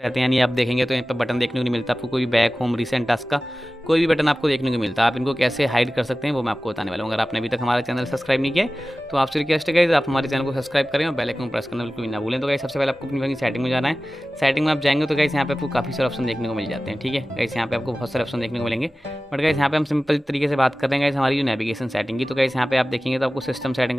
रहते हैं, यानी आप देखेंगे तो यहाँ पर बटन देखने को नहीं मिलता। आपको कोई भी बैक होम रिसेंट टास्क का कोई भी बटन आपको देखने को मिलता। आप इनको कैसे हाइड कर सकते हैं, वो मैं आपको बताने वाला हूँ। अगर आपने अभी तक हमारा चैनल सब्सक्राइब नहीं किया तो आपसे रिक्वेस्ट है आप हमारे चैनल को सब्सक्राइब करें और बेल प्रेस करना बिल्कुल भी ना भूलें। तो गाइस सबसे पहले आपको अपनी फ़ोन सेटिंग में जाना है। सेटिंग में आप जाएँगे तो गाइस यहाँ पे आपको काफ़ी सारे ऑप्शन देखने को मिल जाते हैं, ठीक है? गाइस यहाँ पे आपको बहुत सारे ऑप्शन देखने को मिलेंगे। बट गाइस यहाँ पे हम सिंपल तरीके से बात कर रहे हैं गाइस हमारी जो नेविगेशन सेटिंग की। तो गाइस यहाँ पे आप देखेंगे तो आपको सिस्टम सेटिंग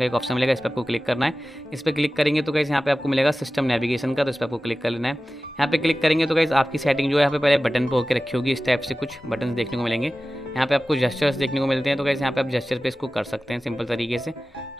का एक ऑप्शन मिलेगा, इस पर आपको क्लिक करना है। इस पर क्लिक करेंगे तो गाइस यहाँ पे आपको मिलेगा सिस्टम नेविगेशन का तो इस पर आपको क्लिक कर लेना है। यहाँ पे क्लिक करेंगे तो गाइस आपकी सेटिंग जो है यहाँ पे पहले बटन पर होकर रखी होगी, इस टाइप से कुछ बटन देखने को मिलेंगे। यहाँ पे आपको जेस्चर्स देखने को मिलते हैं तो कैसे यहाँ पे आप जेस्चर पे इसको कर सकते हैं सिंपल तरीके से।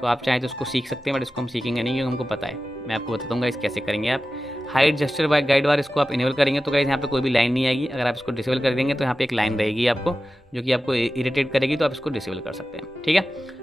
तो आप चाहें तो उसको सीख सकते हैं बट इसको हम सीखेंगे नहीं क्योंकि हमको पता है। मैं आपको बता दूँगा इस कैसे करेंगे आप। Hide gesture by guide bar इसको आप इनेबल करेंगे तो कैसे यहाँ पे कोई भी लाइन नहीं आएगी। अगर आप इसको डिसेबल कर देंगे तो यहाँ पे एक लाइन रहेगी आपको, जो कि आपको इरीटेट करेगी तो आप इसको डिसेबल कर सकते हैं। ठीक है?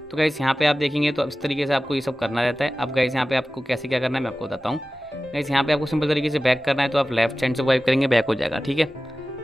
तो गैस यहाँ पे आप देखेंगे तो इस तरीके से आपको ये सब करना रहता है। अब गैस यहाँ पे आपको कैसे क्या करना है, मैं आपको बताता हूँ। गैस यहाँ पे आपको सिंपल तरीके से बैक करना है तो आप लेफ़्ट हैंड से वाइप करेंगे बैक हो जाएगा, ठीक है?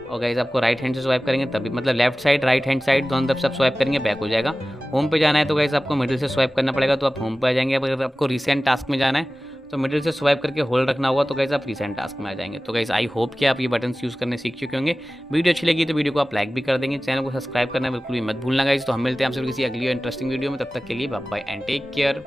और गाइज़ आपको राइट हैंड से स्वाइप करेंगे, तभी मतलब left side right hand side दोनों तरफ़ से आप स्वाइप करेंगे बैक हो जाएगा। होम पे जाना है तो गाइज़ आपको मिडिल से स्वाइप करना पड़ेगा तो आप होम पे आ जाएँगे। अगर आपको रिसेंट टास्क में जाना है तो मिडिल से स्वाइप करके होल्ड रखना होगा तो गाइज़ आप रिसेंट टास्क में आ जाएँगे। तो गाइज़ आई होप कि आप ये बटन यूज़ करने सीख चुके होंगे। वीडियो अच्छी लगी तो वीडियो को आप लाइक भी कर देंगे। चैनल को सब्सक्राइब करना बिल्कुल भी मत भूलना गाइज़ तो हम मिलते हैं आपसे किसी अगली इंटरेस्टिंग वीडियो में। तब तक के लिए बाय एंड टेक केयर